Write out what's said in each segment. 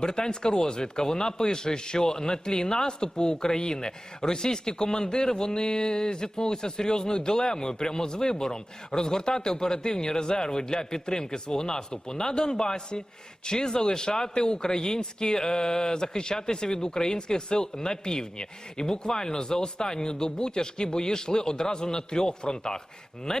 Британська розвідка вона пише, що на тлі наступу України російські командири вони зіткнулися серйозною дилемою прямо з вибором розгортати оперативні резерви для підтримки свого наступу на Донбасі чи залишати українські е, захищатися від українських сил на півдні. І буквально за останню добу тяжкі бої йшли одразу на трьох фронтах: на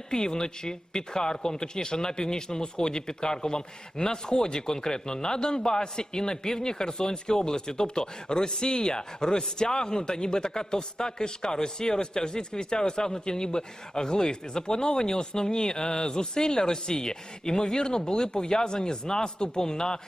півночі під Харковом, точніше на північному сході під Харковом, на сході конкретно на Донбасі і на півдні Херсонської області. Тобто Росія розтягнута, ніби така товста кишка. Росія розтяг... російські війська розтягнуті, ніби глист. І заплановані основні е, зусилля Росії ймовірно були пов'язані з наступом на е,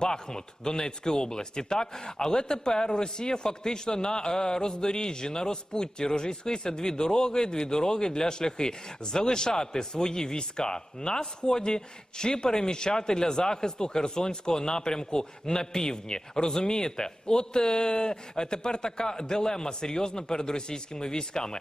Бахмут Донецької області. Так, але тепер Росія фактично на е, роздоріжжі, на розпутті розійшлися дві дороги, дві дороги для шляхи залишати свої війська на сході чи переміщати для захисту Херсонського напрямку на півдні. Розумієте? От е, тепер така дилема серйозна перед російськими військами.